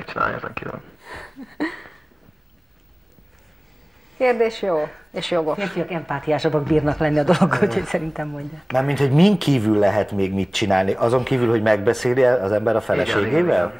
még csinálni ezen kívül. Kérdés jó, és jogos. Férfiak empátiásabbak bírnak lenni a dolog, úgyhogy szerintem mondja. Nem, mint hogy min kívül lehet még mit csinálni? Azon kívül, hogy megbeszéli az ember a feleségével? Igen, igen.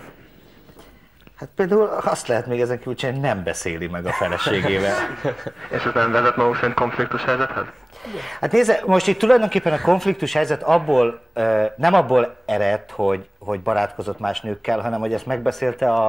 Hát például azt lehet még ezen kívül csinálni, nem beszéli meg a feleségével. És ez nem vezet maguk szerint konfliktus helyzethez? Hát nézze, most itt tulajdonképpen a konfliktus helyzet abból, nem abból ered, hogy, hogy barátkozott más nőkkel, hanem hogy ezt megbeszélte a,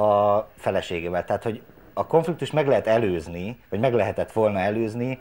a feleségével. Tehát, hogy a konfliktus meg lehet előzni, vagy meg lehetett volna előzni,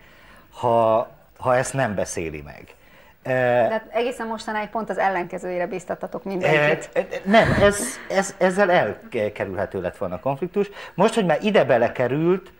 ha, ha ezt nem beszéli meg. De hát egészen mostanáig pont az ellenkezőjére bíztattatok mindenkit. Nem, ez, ez, ezzel elkerülhető lett volna a konfliktus. Most, hogy már ide belekerült,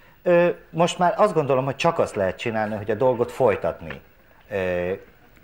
most már azt gondolom, hogy csak azt lehet csinálni, hogy a dolgot folytatni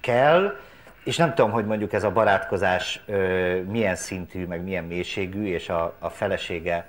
kell, és nem tudom, hogy mondjuk ez a barátkozás milyen szintű, meg milyen mélységű, és a, a felesége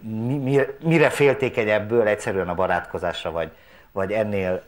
mi, mi, mire féltékeny ebből egyszerűen a barátkozásra, vagy, vagy ennél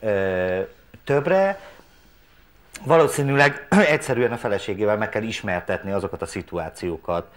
többre. Valószínűleg egyszerűen a feleségével meg kell ismertetni azokat a szituációkat,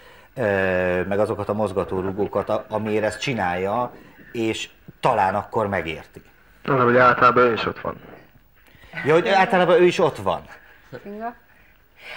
meg azokat a mozgatórugókat, amiért ezt csinálja, és talán akkor megérti. Az, hogy általában ő is ott van. Ja, hogy általában ő is ott van. Inga?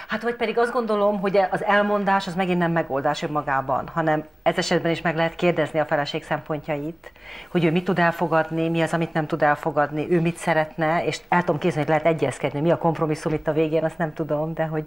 Hát vagy pedig azt gondolom, hogy az elmondás az megint nem megoldás önmagában, hanem ez esetben is meg lehet kérdezni a feleség szempontjait, hogy ő mit tud elfogadni, mi az, amit nem tud elfogadni, ő mit szeretne, és el tudom képzelni, hogy lehet egyezkedni, mi a kompromisszum itt a végén, azt nem tudom, de hogy,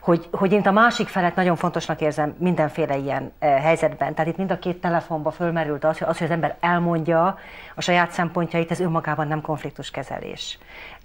hogy, hogy én a másik felet nagyon fontosnak érzem mindenféle ilyen eh, helyzetben. Tehát itt mind a két telefonba fölmerült az, hogy az, hogy az ember elmondja a saját szempontjait, ez önmagában nem konfliktuskezelés.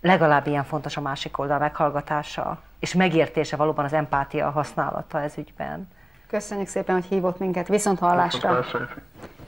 Legalább ilyen fontos a másik oldal meghallgatása, és megértése valóban az empátia használata ez ügyben. Köszönjük szépen, hogy hívott minket. Viszont hallásra.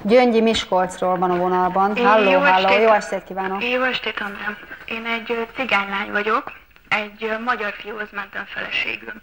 Gyöngyi Miskolcról van a vonalban. Halló, jó halló, estét. jó estét kívánok. Jó estét, Andrám. Én egy cigánylány vagyok, egy magyar fiúhoz mentem feleségül.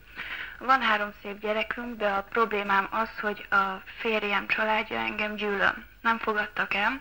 Van három szép gyerekünk, de a problémám az, hogy a férjem családja engem gyűlöl. Nem fogadtak el.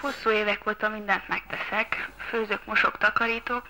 Hosszú évek óta mindent megteszek, főzök, mosok, takarítok,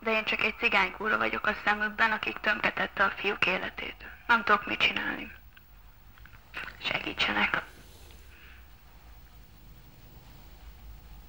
de én csak egy cigánykúra vagyok a szemükben, akik tönkretette a fiúk életét. Nem tudok mit csinálni. Segítsenek.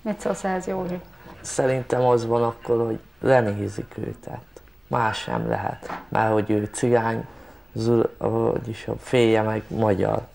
Mit szólsz ehhez, Józsi? Szerintem az van akkor, hogy lenézik őt, tehát más sem lehet. Mert hogy ő cigány, zul, vagyis a férje meg magyar.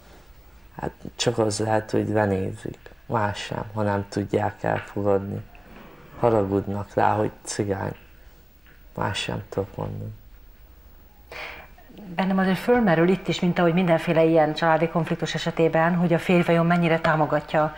Hát csak az lehet, hogy lenézik. Más sem, ha nem tudják elfogadni. Haragudnak rá, hogy cigány. Más sem tudok mondani. Bennem azért fölmerül itt is, mint ahogy mindenféle ilyen családi konfliktus esetében, hogy a férj vajon mennyire támogatja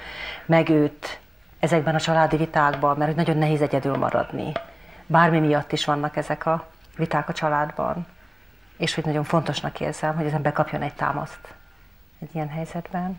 meg őt ezekben a családi vitákban, mert nagyon nehéz egyedül maradni. Bármi miatt is vannak ezek a viták a családban. És hogy nagyon fontosnak érzem, hogy az ember kapjon egy támaszt egy ilyen helyzetben.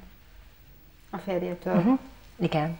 A férjétől. Uh-huh. Igen.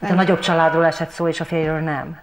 Hát a nagyobb családról esett szó, és a férjről nem.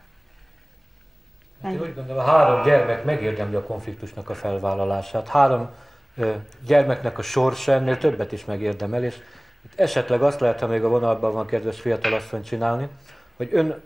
Hát Én úgy gondolom, a három gyermek megérdemli a konfliktusnak a felvállalását. Három ö, gyermeknek a sorsa ennél többet is megérdemel, és itt esetleg azt lehet, ha még a vonalban van kedves fiatalasszony csinálni, hogy ön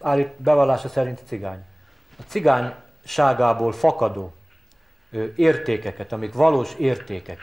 állít bevallása szerint cigány. A cigányságából fakadó ö, értékeket, amik valós értékek,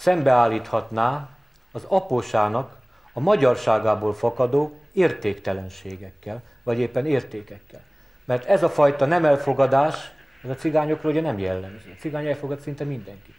szembeállíthatná az apósának a magyarságából fakadó értéktelenségekkel, vagy éppen értékekkel. Mert ez a fajta nem elfogadás, ez a cigányokról ugye nem jellemző. A cigány elfogad szinte mindenkit.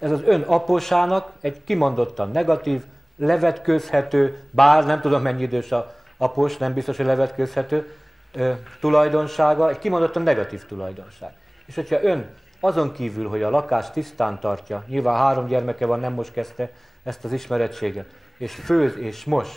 Ez az ön apósának egy kimondottan negatív, levetkőzhető, bár nem tudom mennyi idős a após, nem biztos, hogy levetkőzhető ö, tulajdonsága, egy kimondottan negatív tulajdonság. És hogyha ön azon kívül, hogy a lakást tisztán tartja, nyilván három gyermeke van, nem most kezdte ezt az ismerettséget, és főz és mos,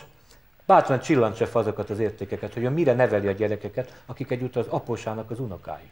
bátran csillantsa fel azokat az értékeket, hogy ön mire neveli a gyerekeket, akik egyúttal az apósának az unokái.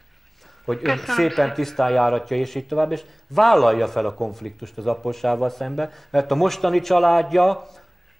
Hogy ön Köszönöm szépen tisztán járatja, és így tovább, és vállalja fel a konfliktust az apósával szemben, mert a mostani családja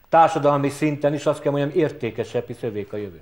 társadalmi szinten is azt kell mondjam értékesebb, hisz övék a jövő.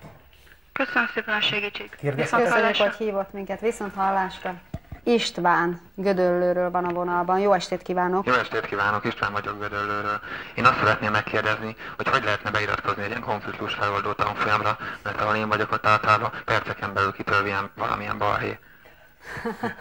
Köszönöm szépen a segítséget. Köszönjük, hallásra. hogy hívott minket. Viszont hallásra. István Gödöllőről van a vonalban. Jó estét kívánok! Jó estét kívánok, István vagyok Gödöllőről. Én azt szeretném megkérdezni, hogy hogy lehetne beiratkozni egy ilyen konfliktus feloldó tanfolyamra, mert ahol én vagyok ott általában perceken belül kitör ilyen valamilyen balhé.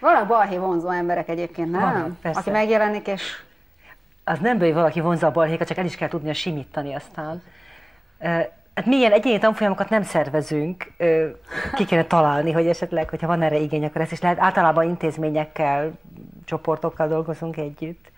vannak balhé vonzó emberek egyébként, nem? Vannak, persze. Aki megjelenik, és Az nem baj, hogy valaki vonza a balhékat, csak el is kell tudnia simítani aztán. Hát mi ilyen egyéni tanfolyamokat nem szervezünk, ki kéne találni, hogy esetleg, hogyha van erre igény, akkor ezt is lehet. Általában intézményekkel, csoportokkal dolgozunk együtt.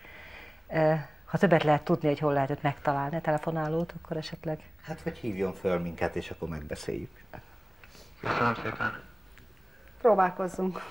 Ha többet lehet tudni, hogy hol lehet őt megtalálni, a telefonálót, akkor esetleg Hát, vagy hívjon föl minket, és akkor megbeszéljük. Köszönöm szépen. próbálkozzunk.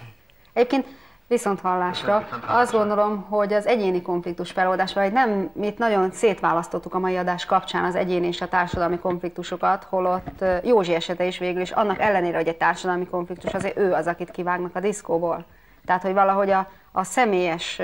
Egyébként viszont hallásra. Azt gondolom, hogy az egyéni konfliktus feloldás, vagy nem, mi itt nagyon szétválasztottuk a mai adás kapcsán az egyéni és a társadalmi konfliktusokat, holott Józsi esete is végül is, annak ellenére, hogy egy társadalmi konfliktus, azért ő az, akit kivágnak a diszkóból. Tehát, hogy valahogy a, a személyes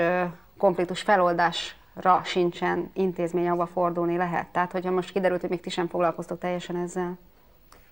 konfliktus feloldásra sincsen intézmény, ahova fordulni lehet. Tehát, hogyha most kiderült, hogy még ti sem foglalkoztok teljesen ezzel.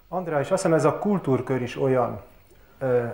András, azt hiszem ez a kultúrkör is olyan,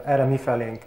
erre mi felénk,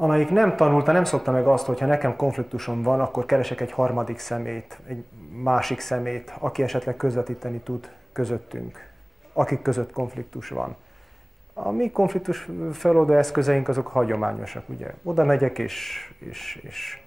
amelyik nem tanulta, nem szokta meg azt, hogy ha nekem konfliktusom van, akkor keresek egy harmadik szemét, egy másik szemét, aki esetleg közvetíteni tud közöttünk, akik között konfliktus van. A mi konfliktus feloldó eszközeink azok hagyományosak, ugye. Oda megyek és, és, és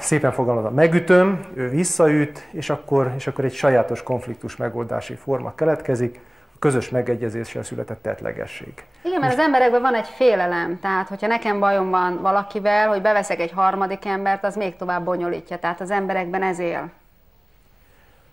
szépen fogalmazom, megütöm, ő visszaüt, és akkor, és akkor egy sajátos konfliktus megoldási forma keletkezik, közös megegyezéssel született tettlegesség. Igen, mert az emberekben van egy félelem, tehát hogyha nekem bajom van valakivel, hogy beveszek egy harmadik embert, az még tovább bonyolítja, tehát az emberekben ez él.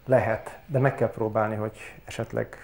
Lehet, de meg kell próbálni, hogy esetleg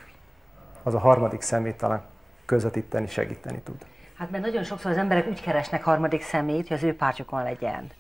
az a harmadik szemét talán közvetíteni, segíteni tud. Hát mert nagyon sokszor az emberek úgy keresnek harmadik szemét, hogy az ő pártjukon legyen.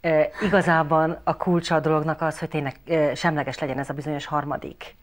E, igazában a kulcsa a dolognak az, hogy tényleg e, semleges legyen ez a bizonyos harmadik.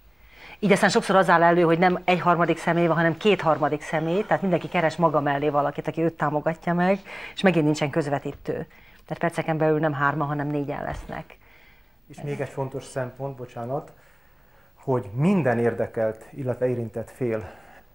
Így aztán sokszor az áll elő, hogy nem egy harmadik személy van, hanem két harmadik személy, tehát mindenki keres maga mellé valakit, aki őt támogatja meg, és megint nincsen közvetítő. Tehát perceken belül nem hárma, hanem négyen lesznek. És még egy fontos szempont, bocsánat, hogy minden érdekelt, illetve érintett fél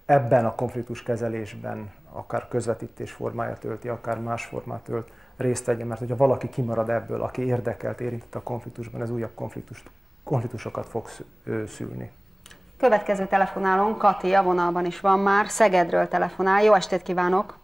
ebben a konfliktus kezelésben akár közvetítés formáját ölti, akár más formát ölt, részt vegyen, mert hogyha valaki kimarad ebből, aki érdekelt, érintett a konfliktusban, ez újabb konfliktust, konfliktusokat fog szülni. Következő telefonálón, Kati a vonalban is van már, Szegedről telefonál. Jó estét kívánok!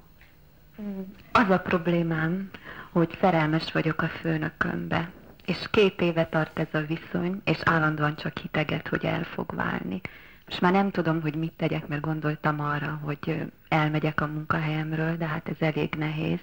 Az a problémám, hogy szerelmes vagyok a főnökömbe, és két éve tart ez a viszony, és állandóan csak hiteget, hogy el fog válni. Most már nem tudom, hogy mit tegyek, mert gondoltam arra, hogy elmegyek a munkahelyemről, de hát ez elég nehéz.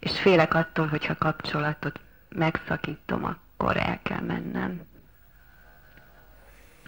És félek attól, hogyha kapcsolatot megszakítom, akkor el kell mennem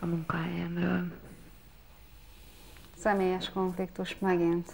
a munkahelyemről. Személyes konfliktus megint.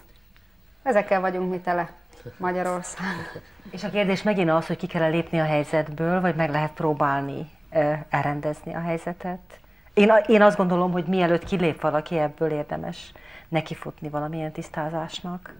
Ezekkel vagyunk mi tele Magyarország. És a kérdés megint az, hogy ki kell lépni a helyzetből, vagy meg lehet próbálni elrendezni a helyzetet. Én, én azt gondolom, hogy mielőtt kilép valaki ebből érdemes nekifutni valamilyen tisztázásnak.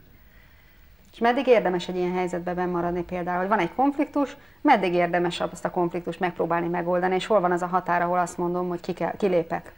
És meddig érdemes egy ilyen helyzetben benn maradni például, hogy van egy konfliktus, meddig érdemes azt a konfliktust megpróbálni megoldani, és hol van az a határ, ahol azt mondom, hogy ki kell, kilépek.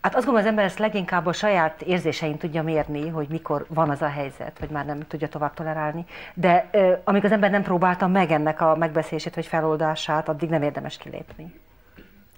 Hát azt gondolom, az ember ezt leginkább a saját érzésein tudja mérni, hogy mikor van az a helyzet, hogy már nem tudja tovább tolerálni. De ö, amíg az ember nem próbálta meg ennek a megbeszélését vagy feloldását, addig nem érdemes kilépni.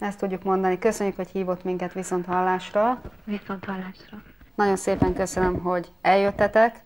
Ezt tudjuk mondani. Köszönjük, hogy hívott minket viszont hallásra. Viszont hallásra. Nagyon szépen köszönöm, hogy eljöttetek,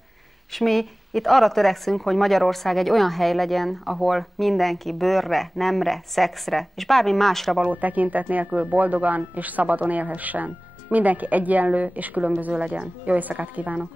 és mi itt arra törekszünk, hogy Magyarország egy olyan hely legyen, ahol mindenki bőrre, nemre, szexre és bármi másra való tekintet nélkül boldogan és szabadon élhessen. Mindenki egyenlő és különböző legyen. Jó éjszakát kívánok!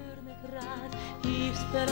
Hívd fel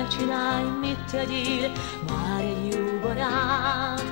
ne csinálj, mit tegyél, már egy jó barát.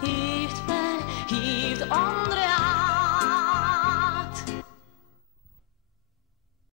Hívd fel, hívd Andreát!